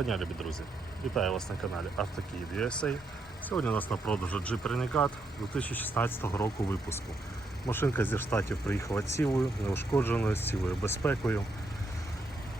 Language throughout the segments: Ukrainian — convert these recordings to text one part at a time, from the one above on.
Доброго дня, любі друзі! Вітаю вас на каналі Автокиїв USA. Сьогодні у нас на продажу Jeep Renegade 2016 року випуску. Машинка зі штатів приїхала цілою, неушкодженою, з цілою безпекою.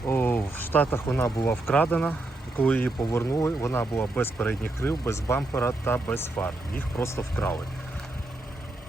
О, в Штатах вона була вкрадена. Коли її повернули, вона була без передніх крил, без бампера та без фар. Їх просто вкрали.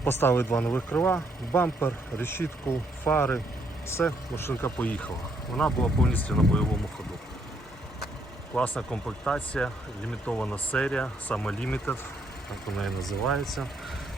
Поставили два нових крила, бампер, решітку, фари. Все, машинка поїхала. Вона була повністю на бойовому ходу. Класна комплектація, лімітована серія, саме Limited, так вона і називається.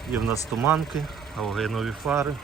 Є в нас туманки, галогенові фари,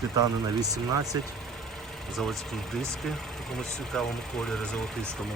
титани на 18, заводські диски в такому цікавому кольорі золотистому.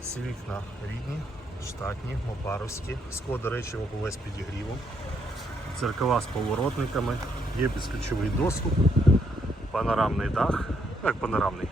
Всі вікна рідні, штатні, мопаровські. Скло, до речі, лобове підігрівом. Церкала з поворотниками, є безключовий доступ, панорамний дах, як панорамний,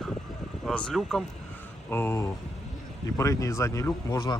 з люком. І передній і задній люк можна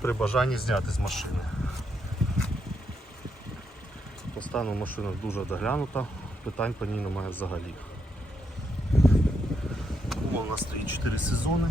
при бажанні зняти з машини. По стану машина дуже доглянута, питань по ній немає взагалі. О, у нас стоїть 4 сезони,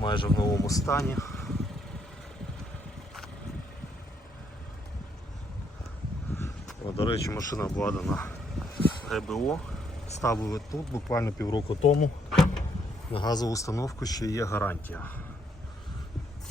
майже в новому стані. До речі, машина обладнана ГБО. Ставили тут буквально півроку тому. На газову установку ще є гарантія.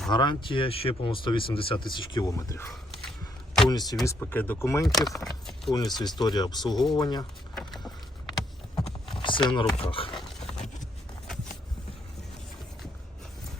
Гарантія ще по 180 тисяч кілометрів. Повністю віз пакет документів, повністю історія обслуговування. Все на руках.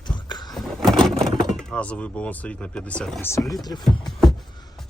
Так. Газовий балон стоїть на 58 літрів.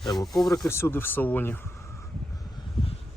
Ево коврики всюди в салоні.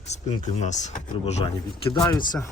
Спинки в нас при бажанні відкидаються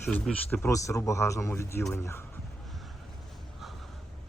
щоб збільшити простір у багажному відділенні.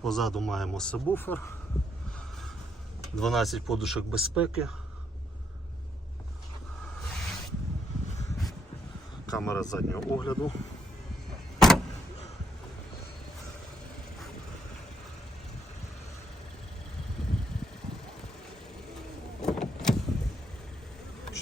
Позаду маємо сабвуфер, 12 подушок безпеки, камера заднього огляду.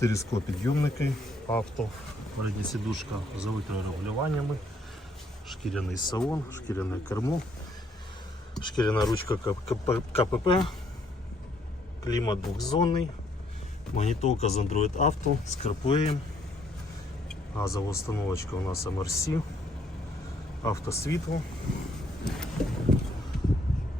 Чотири склопідйомники, авто, передня сідушка з електрорегулюваннями, шкіряний салон, шкіряне кермо, шкіряна ручка КПП, клімат двохзонний, магнітолка з Android Auto з CarPlay, газова установочка у нас MRC, автосвітло.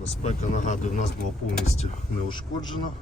Безпека, нагадую, у нас була повністю неушкоджена.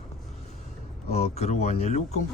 Е, Керування люком.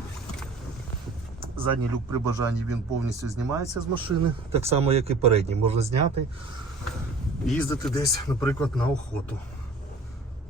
Задній люк при бажанні він повністю знімається з машини, так само як і передній. Можна зняти і їздити десь, наприклад, на охоту.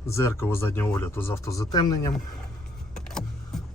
Зеркало заднього огляду з автозатемненням.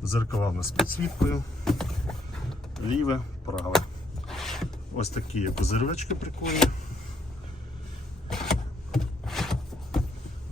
Зеркала в нас підсвіткою. Ліве, праве. Ось такі козирвачки прикольні.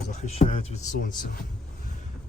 Захищають від сонця.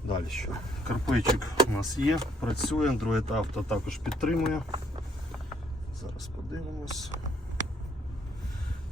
Далі що? Карпичик у нас є, працює, Android Auto також підтримує. Зараз подивимось.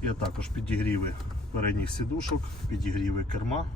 Є також підігріви передніх сідушок, підігріви керма.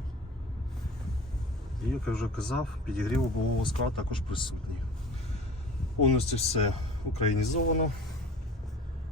І, як я вже казав, підігрів лобового скла також присутній. Повністю все українізовано.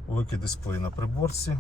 Великий дисплей на приборці.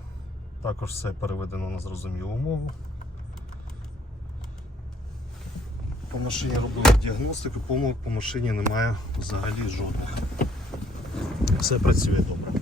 Також все переведено на зрозумілу мову. По машині робили діагностику, помилок по машині немає взагалі жодних. Все працює добре.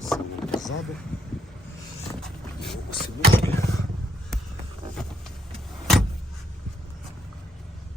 Салон позаду. Сідушки.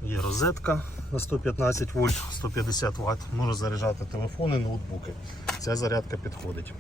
Є розетка на 115 вольт, 150 Вт. Може заряджати телефони, ноутбуки. Ця зарядка підходить.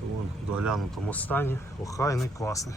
Салон в доглянутому стані, охайний, класний.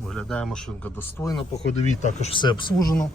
Виглядає машинка достойно, по ходовій також все обслужено.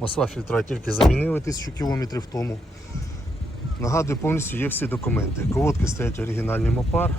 Масла фільтра тільки замінили 1000 км тому. Нагадую, повністю є всі документи. Колодки стоять оригінальний мопар,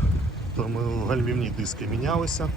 гальмівні диски мінялися,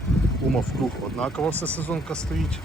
умов круг однакова все сезонка стоїть.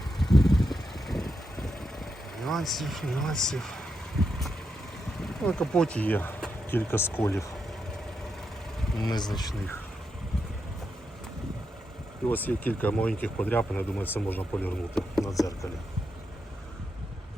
Нюансів, нюансів. На капоті є кілька сколів незначних. І ось є кілька маленьких подряпин, я думаю, це можна полірнути на дзеркалі.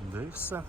іде і все.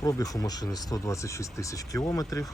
Пробіг у машини 126 тисяч кілометрів.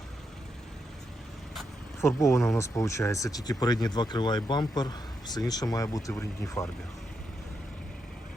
Фарбована у нас виходить тільки передні два крила і бампер, все інше має бути в рідній фарбі.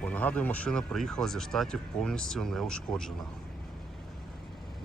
Бо нагадую, машина приїхала зі штатів повністю неушкоджена.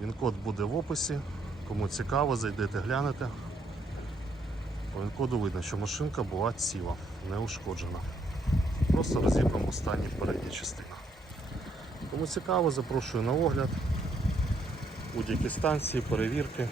Він-код буде в описі. Кому цікаво, зайдете, глянете. По він-коду видно, що машинка була ціла, неушкоджена. Просто в розібраному стані передня частина. Кому цікаво, запрошую на огляд. Будь-які станції, перевірки.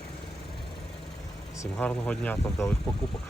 Всім гарного дня та вдалих покупок.